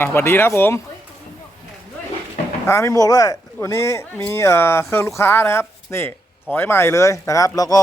อะสวัสดีนะครับผมอ่ามีหมวกด้วย วันนี้มีเอ่อเครื่องลูกค้านะครับ นี่ถอยใหม่เลยนะครับ แล้วก็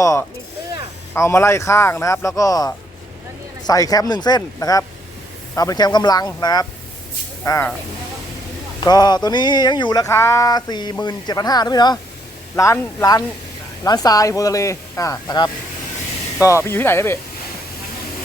เอามาไล่ข้างนะครับ แล้วก็ใส่แคมหนึ่งเส้นนะครับ เอาเป็นแคมกำลังนะครับ อ่า ก็ตัวนี้ยังอยู่ราคา 47,500นะพี่เนาะร้านร้านร้านทรายโพทะเลอ่านะครับ ก็พี่อยู่ที่ไหนนี่ยพี่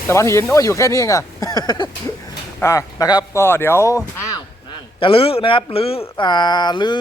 แต่วันหินโอ้ยอยู่แค่นี้เองอะ อ่านะครับก็เดี๋ยวอ้าวนั่นจะลื้อนะครับลื้ออ่าลื้อ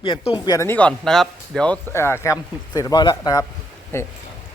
เปลี่ยนตุ้มเปลี่ยนอันนี้ก่อนนะครับ เดี๋ยวอ่าแคมเสร็จเรียบร้อยแล้วนะครับนี่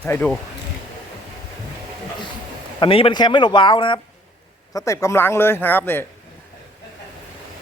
ให้ดู อันนี้เป็นแคมไม่หลบวาวนะครับสเต็ปกำลังเลยนะครับนี่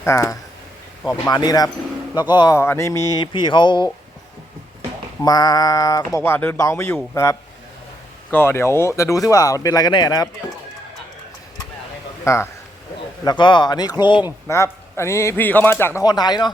อ่าก็ประมาณนี้นะครับ แล้วก็อันนี้มีพี่เขามาเขาบอกว่าเดินเบาไม่อยู่นะครับ ก็เดี๋ยวจะดูซิว่ามันเป็นอะไรกันแน่นะครับ อ่า แล้วก็อันนี้โครงนะครับ อันนี้พี่เขามาจากนครไทยเนาะ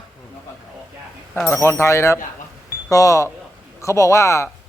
อ่านครไทยนะครับ ก็เขาบอกว่า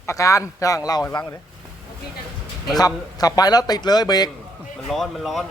อาการช่างเล่าให้ฟังหน่อยดิขับขับไปแล้วติดเลยเบรกมันร้อนมันร้อน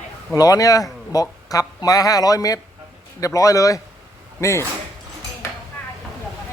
ร้อนเนี่ยบอกขับมา 500 เมตรเรียบร้อยเลย นี่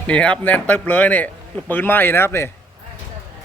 นี่ครับแน่นตึบเลยนี่ลูกปืนไหม้นะครับนี่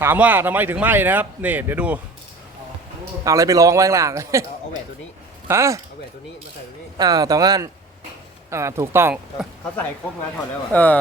ถามว่าทำไมถึงไหม้นะครับนี่เดี๋ยวดู เอาอะไรไปลองไว้ข้างล่างเอาเอาแหวนตัวนี้ ฮะเอาแหวนตัวนี้มาใส่ตัวนี้อ่าต่องั้นอ่าถูกต้อง เขาใส่ครบงานถอดแล้วอะเออ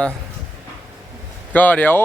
ก็เดี๋ยว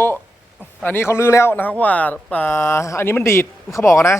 อันนี้เขาลื้อแล้วนะครับว่าอ่าอันนี้มันดีดเขาบอกนะ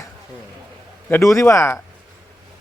เดี๋ยวดูที่ว่า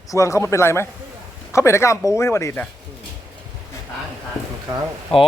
เฟืองเขามันเป็นไรไหมเขาเป็นตะกร้ามปูไม่ใช่ว่าดีดนะค้างค้างค้างอ๋อ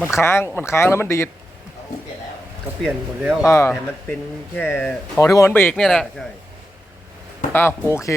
มันค้างมันค้างแล้วมันดีด ก็เปลี่ยนหมดแล้วอ่า แต่มันเป็นแค่พอที่ว่ามันเบรกเนี่ยนะใช่อ้าวโอเค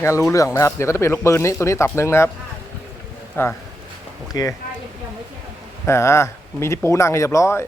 งั้นรู้เรื่องนะครับ เดี๋ยวก็จะเปลี่ยนลูกปืนนี้ตัวนี้ตับหนึ่งนะครับ อ่าโอเคอ่ามีที่ปูนั่งให้เรียบร้อย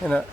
นี่นะ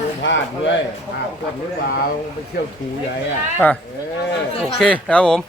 ดูพลาดด้วยพลาดกดหรือเปล่าไปเที่ยวถูใหญ่อะอะเออโอเคนะครับผม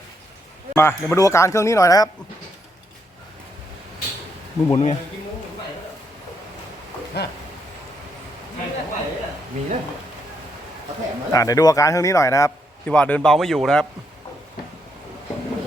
มาเดี๋ยวมาดูอาการเครื่องนี้หน่อยนะครับมือหมุนไง มีนะเขาแถมมาอ่าเดี๋ยวดูอาการเครื่องนี้หน่อยนะครับ ที่ว่าเดินเบาไม่อยู่นะครับ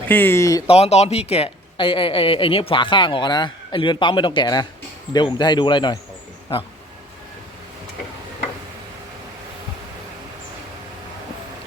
พี่ตอนตอนพี่แกะไอไอไอไอเนี้ยฝาข้างออกนะไอเรือนปั๊มไม่ต้องแกะนะ เดี๋ยวผมจะให้ดูอะไรหน่อยอ้าว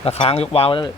ตะค้างยกวาวไว้เลย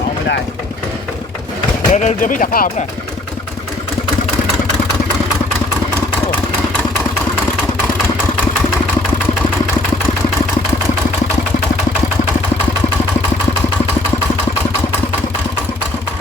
ร้องไม่ได้ เดี๋ยวพี่จับภาพหน่อย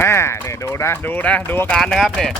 อ่าเนี่ยดูนะดูนะดูอาการนะครับเนี่ย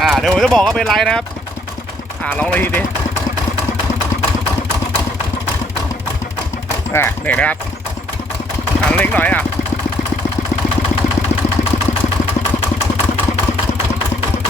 อ่าเดี๋ยวผมจะบอกว่าเป็นไรนะครับ อ่าลองเลยทีนี้อ่าเนี่ยนะครับอ่าเล็กหน่อยอะ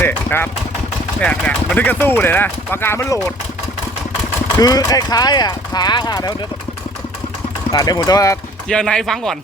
นี่นะครับเนี่ยเนี่ยมันถึงจะสู้เลยนะปากกามันโหลด คือคล้ายๆอะขาอะเดี๋ยวเดี๋ยวอะเดี๋ยวผมจะเจียร์ในฟังก่อน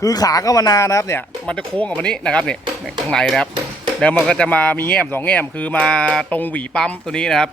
คือขาก็มานานะครับเนี่ย มันจะโค้งออกมานี้นะครับเนี่ยข้างในนะครับเดี๋ยวมันก็จะมามีแง้มสองแง้มคือมาตรงหวีปั๊มตัวนี้นะครับ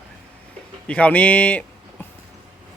อีกคราวนี้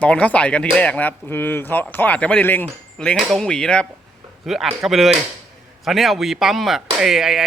ตอนเขาใส่กันทีแรกนะครับ คือเขาเขาอาจจะไม่ได้เล็งเล็งให้ตรงหวีนะครับ คืออัดเข้าไปเลย คราวนี้หวีปั๊มอะไอไอไอ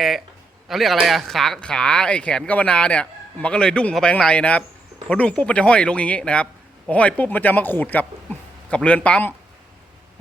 เขาเรียกอะไรอะขาขาไอแขนกวนาเนี่ย มันก็เลยดุ้งเข้าไปข้างในนะครับพอดุ้งปุ๊บมันจะห้อยลงอย่างนี้นะครับพอห้อยปุ๊บมันจะมาขูดกับกับเรือนปั๊ม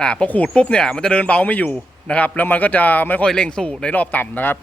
อ่าพอขูดปุ๊บเนี่ยมันจะเดินเบาไม่อยู่นะครับแล้วมันก็จะไม่ค่อยเร่งสู้ในรอบต่ำนะครับ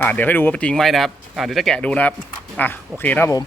อ่าเดี๋ยวให้ดูว่าจริงไหมนะครับอ่าเดี๋ยวจะแกะดูนะครับอะโอเคนะครับผม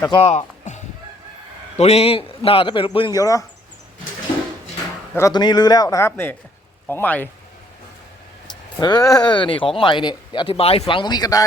แล้วก็ ตัวนี้น่าจะเป็นปืนอย่างเดียวเนาะแล้วก็ตัวนี้รื้อแล้วนะครับนี่ของใหม่ เออ นี่ของใหม่นี่อธิบายฟังตรงนี้ก็ได้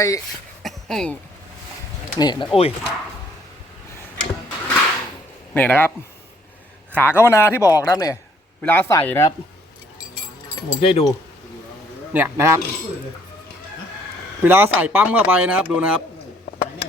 นี่นะอุ้ย นี่นะครับ ขากวนาที่บอกนะครับเนี่ย เวลาใส่นะครับ ผมจะให้ดู เนี่ยนะครับ เวลาใส่ปั๊มเข้าไปนะครับ ดูนะครับ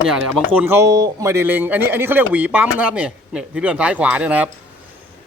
เนี่ยเนี่ยบางคนเขาไม่ได้เล็ง อันนี้ อันนี้เขาเรียกหวีปั๊มนะครับเนี่ยเนี่ยที่เลื่อนซ้ายขวาเนี่ยนะครับ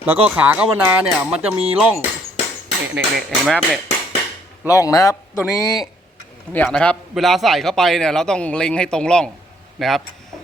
แล้วก็ขากวนาเนี่ย มันจะมีร่อง เนี่นี่นี่ยเห็นไหมครับเนี่ย ร่องนะครับ ตัวนี้เนี่ยนะครับเวลาใส่เข้าไปเนี่ยเราต้องเล็งให้ตรงร่องนะครับ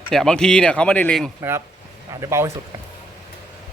เนี่ยบางทีเนี่ยเขาไม่ได้เล็งนะครับเดี๋ยวเบาให้สุด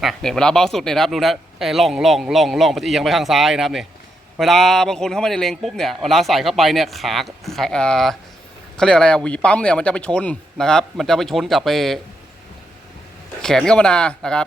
นอะเนี่ยเวลาเบาสุดเนี่ยนะครับดูนะไอ้ร่องร่องร่องร่องมันจะเอียงไปข้างซ้ายนะครับเนี่ยเวลาบางคนเขาไม่ได้เล็งปุ๊บเนี่ยเวลาใส่เข้าไปเนี่ยขาขาเออเขาเรียกอะไรอะหวีปั๊มเนี่ยมันจะไปชนนะครับ มันจะไปชนกับไปแขนกัมนานะครับ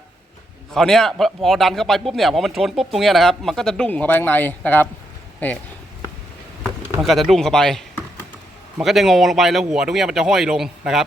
คราวเนี้ยพอพอดันเข้าไปปุ๊บเนี่ยพอมันชนปุ๊บตรงเนี้ยนะครับ มันก็จะดุ้งเข้าไปข้างในนะครับนี่ มันก็จะดุ้งเข้าไป มันก็จะงอลงไปแล้วหัวตรงเนี้ยมันจะห้อยลงนะครับ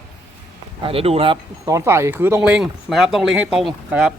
เดี๋ยวดูนะครับ ตอนใส่คือต้องเล็งนะครับ ต้องเล็งให้ตรงนะครับ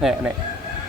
เนี่ยเนี่ย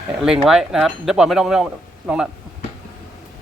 เนี่ยเล็งไว้นะครับเดี๋ยวปล่อยไม่ต้องไม่ต้องลองนั่น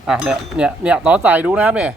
อะเนี่ยเนี่ยเนี่ยตอนใส่ดูนะครับเนี่ย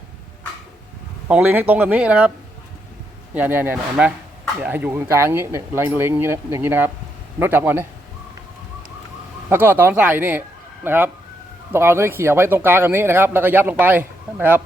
ต้องเล็งให้ตรงแบบนี้นะครับเนี่ยเนี่ยเนี่ยเห็นไหมเนี่ยให้อยู่กลางๆอย่างนี้เนี่ยเล็งเล็งอย่างนี้นะครับนดจับก่อนนี่แล้วก็ตอนใส่นี่นะครับ ต้องเอาตัวนี้เขี่ยไว้ตรงกลางแบบนี้นะครับ แล้วก็ยัดลงไปนะครับ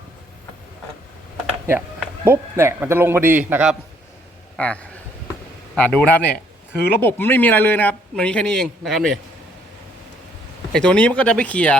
เนี่ยปุ๊บเนี่ยมันจะลงพอดีนะครับ อ่าอ่าดูนะครับเนี่ยคือระบบมันไม่มีอะไรเลยนะครับ มันมีแค่นี้เองนะครับนี่ไอตัวนี้มันก็จะไปเขี่ย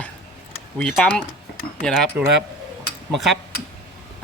หวีปั๊มเนี่ยนะครับดูนะครับบังคับ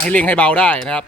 ให้เร่งให้เบาได้นะครับ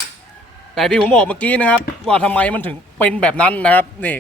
แต่ที่ผมบอกเมื่อกี้นะครับ ว่าทำไมมันถึงเป็นแบบนั้นนะครับนี่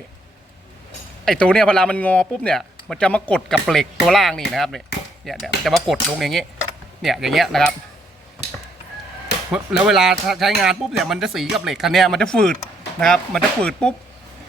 ไอตัวเนี้ยเวลามันงอปุ๊บเนี่ย มันจะมากดกับเหล็กตัวล่างนี่นะครับเนี่ย เนี่ยเนี่ยมันจะมากดลงอย่างเงี้เนี่ยอย่างเงี้ยนะครับ แล้วเวลาใช้งานปุ๊บเนี่ยมันจะสีกับเหล็กคันนี้มันจะฝืดนะครับ มันจะฝืดปุ๊บ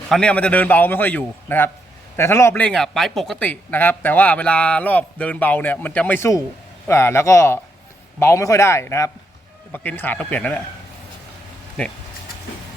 คันนี้มันจะเดินเบาไม่ค่อยอยู่นะครับ แต่ถ้ารอบเร่งอะไปปกตินะครับ แต่ว่าเวลารอบเดินเบาเนี่ยมันจะไม่สู้อ่าแล้วก็เบาไม่ค่อยได้นะครับปากเกนขาดต้องเปลี่ยนแล้วเนี่ยนี่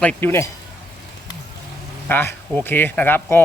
ติดอยู่เนี่ยอะโอเคนะครับ ก็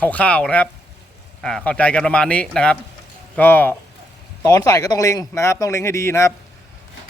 คร่าวๆนะครับอ่าเข้าใจกันประมาณนี้นะครับ ก็ตอนใส่ก็ต้องเล็งนะครับ ต้องเล็งให้ดีนะครับ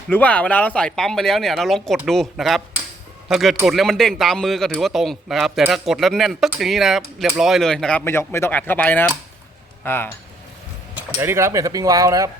หรือว่าเวลาเราใส่ปั๊มไปแล้วเนี่ยเราลองกดดูนะครับ ถ้าเกิดกดแล้วมันเด้งตามมือก็ถือว่าตรงนะครับ แต่ถ้ากดแล้วแน่นตึ๊กอย่างนี้นะครับเรียบร้อยเลยนะครับ ไม่ต้องไม่ต้องอัดเข้าไปนะครับอ่าเดี๋ยวนี้ก็รับเปลี่ยนสปริงวาล์วนะครับ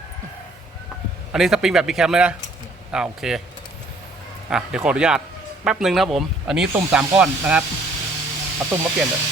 อันนี้สปริงแบบบีแคมเลยนะอ่าโอเคอะเดี๋ยวขออนุญาตแป๊บหนึ่งนะผม อันนี้ตุ้มสามก้อนนะครับเอาตุ้มมาเปลี่ยนเลย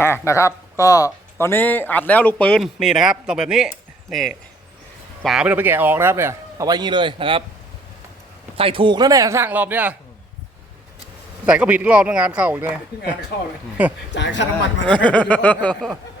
อะนะครับ ก็ตอนนี้อัดแล้วลูกปืนนี่นะครับต้องแบบนี้นี่ฝาไม่ต้องไปแกะออกนะครับเนี่ยเอาไว้อย่างนี้เลยนะครับใส่ถูกนะเนี่ยช่างรอบเนี้ยใส่ก็ผิดอีกรอบนะงานเข้าอีกเลยงานเข้าเลยจ่ายค่าน้ำมันมา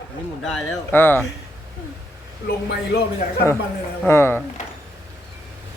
อันนี้หมุนได้แล้วเออลงมาอีกรอบไม่จ่ายค่าน้ำมันเลยนะเออ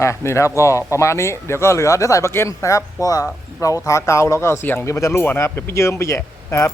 อะนี่นะครับก็ประมาณนี้เดี๋ยวก็เหลือเดี๋ยวใส่ปลาเกนนะครับเพราะว่าเราทากาวเราก็เสี่ยงที่มันจะรั่วนะครับเดี๋ยวไปยืมไปแยะนะครับ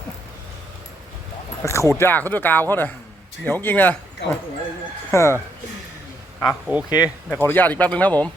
ขูดยากเขาด้วยกาวเขาเนี่ยเหนียวจริงนะเก่าหัวเลยเอออะโอเคเดี๋ยวขออนุญาตอีกแป๊บนึงนะครับผม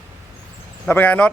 แล้วเป็นไงน็อต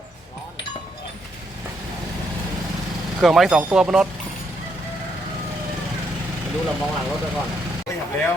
เครื่องไม้สองตัวปะน็อตดูเรามองหลังรถไปก่อนขยับแล้ว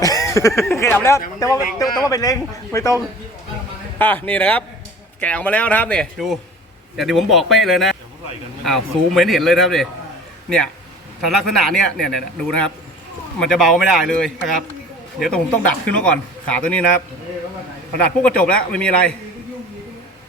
แต่ว่าแต่ว่าเป็นเล้งไม่ตรงอะนี่นะครับ แกะออกมาแล้วนะครับเนี่ยดูอย่างที่ผมบอกเป๊ะเลยนะอ้าวซูมเห็นเห็นเลยนะครับเนี่ยเนี่ยถ้าลักษณะเนี้ยเนี่ยเนี่ยดูนะครับ มันจะเบาไม่ได้เลยนะครับ เดี๋ยวตัวผมต้องดัดขึ้นมาก่อนขาตัวนี้นะครับพอดัดปุ๊บก็จบแล้วไม่มีอะไร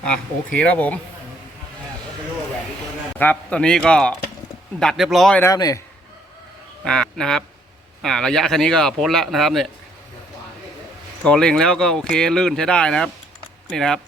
อะโอเคครับผมครับตอนนี้ก็ดัดเรียบร้อยนะครับนี่อ่านะครับอ่าระยะแค่นี้ก็พ้นแล้วนะครับเนี่ยก็เร่งแล้วก็โอเคลื่นใช้ได้นะครับ นี่นะครับ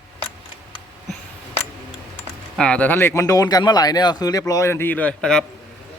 อ่าแต่ถ้าเหล็กมันโดนกันเมื่อไหร่เนี่ยคือเรียบร้อยทันทีเลยนะครับ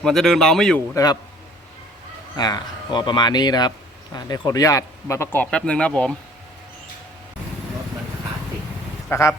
มันจะเดินเบาไม่อยู่นะครับ อ่าก็ประมาณนี้นะครับได้ขออนุญาตมาประกอบแป๊บหนึ่งนะครับผมนะครับ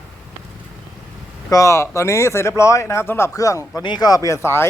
ก็ตอนนี้เสร็จเรียบร้อยนะครับสำหรับเครื่องตอนนี้ก็เปลี่ยนสาย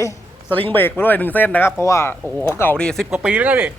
สลิงเบรกไปด้วยหนึ่งเส้นนะครับ เพราะว่าโอ้โหของเก่าดีสิบกว่าปีแล้วครับพี่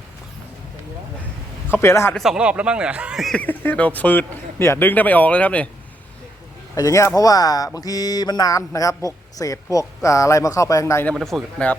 เขาเปลี่ยนรหัสไปสองรอบแล้วมั้งเนี่ยโดนฟืดเนี่ยดึงได้ไม่ออกเลยครับนี่แต่อย่างเงี้ยเพราะว่าบางทีมันนานนะครับ พวกเศษพวกอ่าอะไรมาเข้าไปข้างในเนี่ยมันจะฝืดนะครับ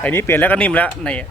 ไอ้นี้เปลี่ยนแล้วก็นิ่มแล้วนี่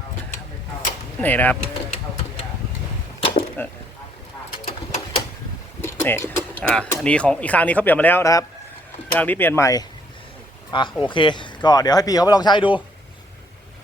นี่นะครับนี่อ่าอันนี้ของอีกข้างนี้เขาเปลี่ยนมาแล้วนะครับข้างนี้เปลี่ยนใหม่อะโอเค ก็เดี๋ยวให้พี่เขาไปลองใช้ดู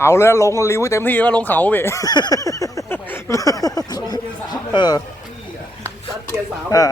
เอาเลยลงรีวิวเต็มที่ว่าลงเขาพี่เออเกียร์สามอ่า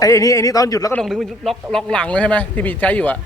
ไอ้ไอ้นี่ไอ้นี่ตอนหยุดแล้วก็ลองดึงล็อกล็อกหลังเลยใช่ไหมที่พี่ใช้อยู่อะ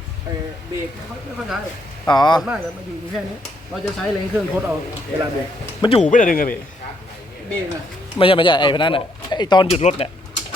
เบรกไม่ค่อยใช้ อ๋อ ส่วนมากจะมาอยู่แค่นี้ เราจะใช้เร่งเครื่องทดเอาเวลาเบรกมันอยู่ไม่ได้ดึงอะพี่มเบรกนะไม่ใช่ไม่ใช่ไอ้พวกนั้นอะไอ้ตอนหยุดรถเนี่ย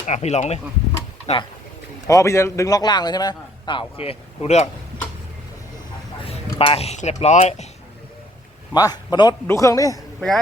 อะพี่ลองดิอะเพราะว่าพี่จะดึงล็อกล่างเลยใช่ไหมอ่าโอเคดูเรื่อง ไปเรียบร้อย มามนุษย์ดูเครื่องนี่เป็นไง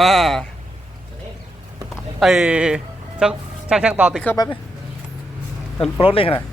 อ่าไอช่างช่างช่างต่อติดเครื่องแป๊บนึงแต่รถเร่งขนาด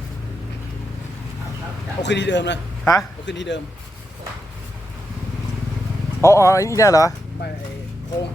เอาขึ้นที่เดิมนะฮะเอาขึ้นที่เดิมอ๋ออ๋อไอ้นี่ได้เหรอไม่ไอ้โค้ง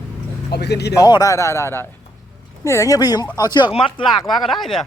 เอาไปขึ้นที่เดิมอ๋อได้ได้ได้ได้เนี่ยอย่างเงี้ยพี่เอาเชือกมัดลากมาก็ได้เนี่ย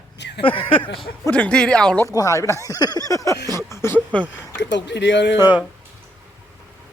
พูดถึงที่ที่เอารถกูหายไปไหน กระตุกทีเดียวเลยเออ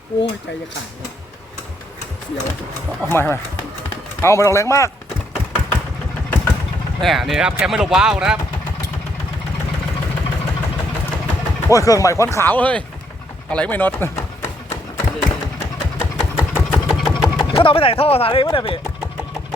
โอ้ยใจจะขาดเลยเสียวเอาใหม่ใหม่เอาไปลงแรงมากเนี่ยนี่ครับแคมไม่หลบว้าวนะครับ โอ้ยเครื่องใหม่ควันขาวเฮ้ยอะไรไม่นดก็ต้องไปใส่ท่อสารเองไม่ได้พี่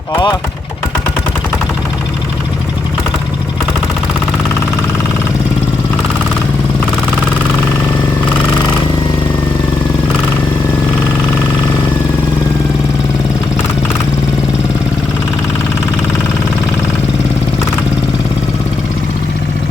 อ๋อ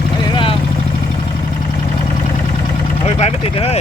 ไปเห็นเปล่าเฮ้ยไฟไม่ติดเลยเฮ้ย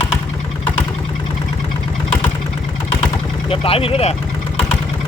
เก็บสายผิดด้วยเนี่ย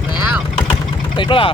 แล้วติดปะล่ะ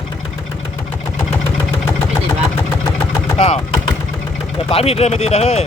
ไม่ติดวะอ้าวเก็บสายผิดเลยไม่ติดนะเฮ้ย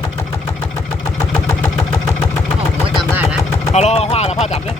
ผมผมก็จำได้นะเอาลองผ้าแล้วผ้าจับเนี่ย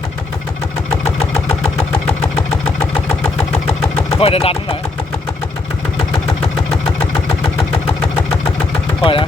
ค่อยดันๆหน่อยค่อยนะ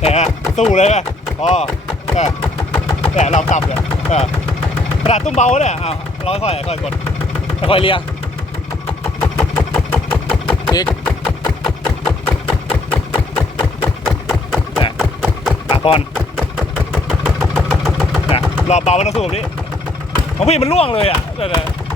เนี่ยฮะสู้เลยไงพอเออ แต่เราตับเลยเออกระดาษตุ้มเบาเนี่ยเอาเราค่อยๆค่อยๆกดค่อยๆเลียอีกเนี่ยตาปอนเนี่ยรอบเบามันต้องสู้แบบนี้ของพี่มันล่วงเลยอะเดี๋ยวๆ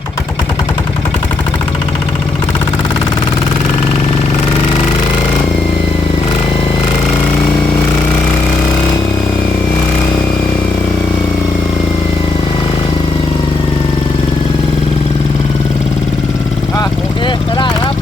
อะโอเคจะได้ครับ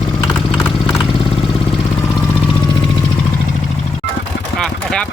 อะนะครับ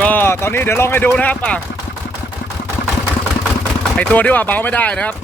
ก็ ตอนนี้เดี๋ยวลองให้ดูนะครับอะไอตัวที่ว่าเบาไม่ได้นะครับ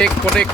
อีกกดอีก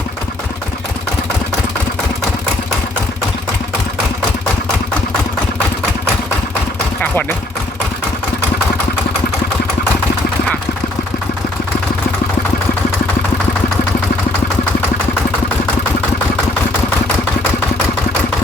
อะขวัญดิอะ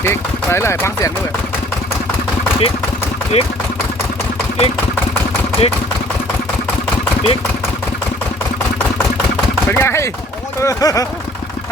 กิ๊กไปเลยฟังเสียงด้วยกิ๊กกิ๊กกิ๊ก กิ๊กกิ๊กเป็นไงออ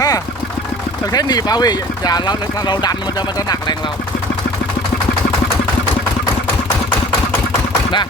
ฮะเราใช้หนีบเอาเว้ยอย่าเราถ้าเราดันมันจะมันจะหนักแรงเรานะ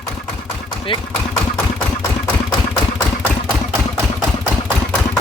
กิ๊ก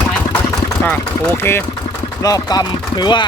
ไม่ไม่อะโอเค รอบต่ำถือว่า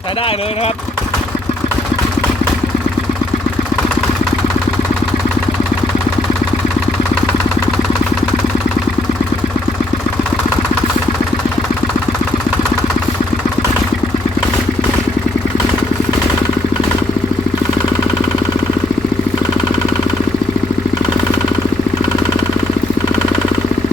ใช้ได้เลยนะครับ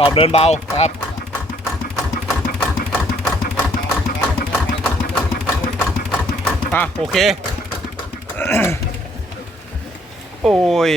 รอบเดินเบาครับอะโอเค โอ้ย